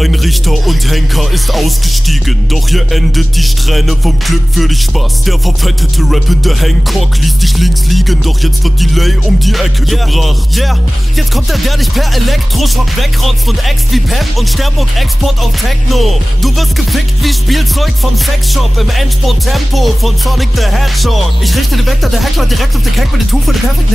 Richter und Henker ist ausgestiegen, doch hier endet die Strähne vom Glück für dich Spaß. Der verfettete rappende Hancock ließ dich links liegen, doch jetzt wird Delay um die Ecke Yeah, gebracht. yeah, jetzt kommt der, der dich per Elektroschock wegrotzt und ex wie Pep und Sternburg Export auf Techno. Du wirst gefickt wie Spielzeug vom Sexshop im Endsport Tempo von Sonic the Hedgehog. Ich richte den Vektor der Heckler direkt auf den Keck mit dem Tuch für den perfekten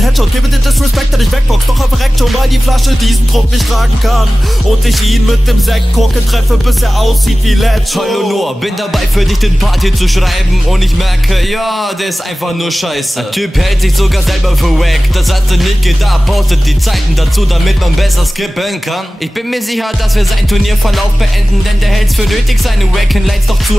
Headshot. Gebe den Disrespect, der dich wegboxt, doch verreckt schon, weil die Flasche diesen Druck nicht tragen kann. Und ich ihn mit dem Sektkorken treffe, bis er aussieht wie Ledge. Hallo Noah, bin dabei für dich den Party zu schreiben und ich merke, ja, der ist einfach nur scheiße. Der Typ hält sich sogar selber für wack, das hat er nicht gedacht, postet die Zeiten dazu, damit man besser skippen kann. Ich bin mir sicher, dass wir sein Turnierverlauf beenden, denn der hält's für nötig, seine wacken Lights doch zu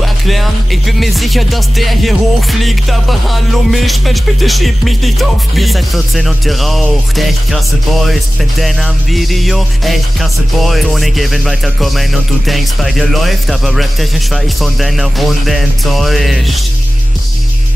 erklären. Ich bin mir sicher, dass der hier hochfliegt, aber hallo Milchmensch, bitte schieb mich nicht auf Ihr Beat. seid 14 und ihr raucht, echt krasse Boys. Bin denn am Video, echt krasse Boys. Ohne Gewinn weiterkommen und du denkst, bei dir läuft. Aber raptechnisch war ich von deiner Runde enttäuscht.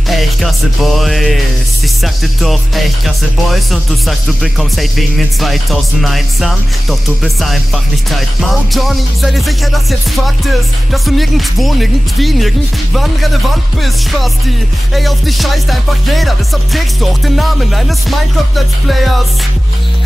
Echt krasse Boys, ich sagte doch echt krasse Boys und du sagst du bekommst Hate wegen den 2001ern, doch du bist einfach nicht Oh Mann. Johnny, sei dir sicher, dass jetzt Fakt ist, dass du nirgendwo, nirgendwie, nirgendwann relevant bist, Spasti. Ey, auf dich scheißt einfach jeder, deshalb trägst du auch den Namen eines Minecraft-Let's Players.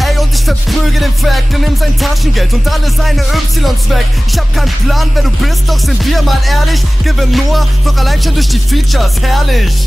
Ey, und ich verprüge den Fact und nimm sein Taschengeld und alle seine Ys weg. Ich hab keinen Plan, wer du bist, doch sind wir mal ehrlich. Gewinn nur, doch allein schon durch die Features, herrlich.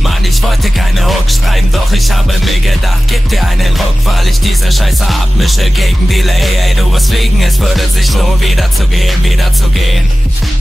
Mann, ich wollte keine Hook schreiben, doch ich habe mir gedacht, gib dir einen Ruck, weil ich diese Scheiße abmische gegen Delay. Ey, du wirst fliegen, es würde sich lohnen, wieder zu gehen, wieder zu gehen.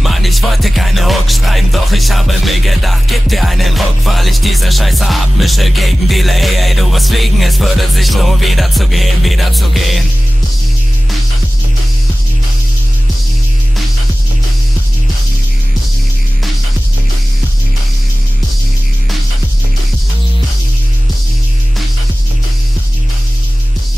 Mann, ich wollte keine Hook schreiben, doch ich habe mir gedacht, gib dir einen Ruck, weil ich diese Scheiße abmische gegen Delay. Ey, du wirst fliegen, es würde sich lohnen, wieder zu gehen, wieder zu gehen.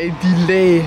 Ey, Delay.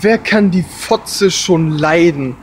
Wer kann die Fotze schon leiden?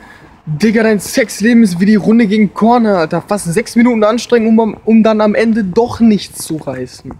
Digga, dein Sexleben ist wie die Runde gegen Corner, Alter. Fast sechs Minuten Anstrengung, um, um dann am Ende doch nichts zu reißen.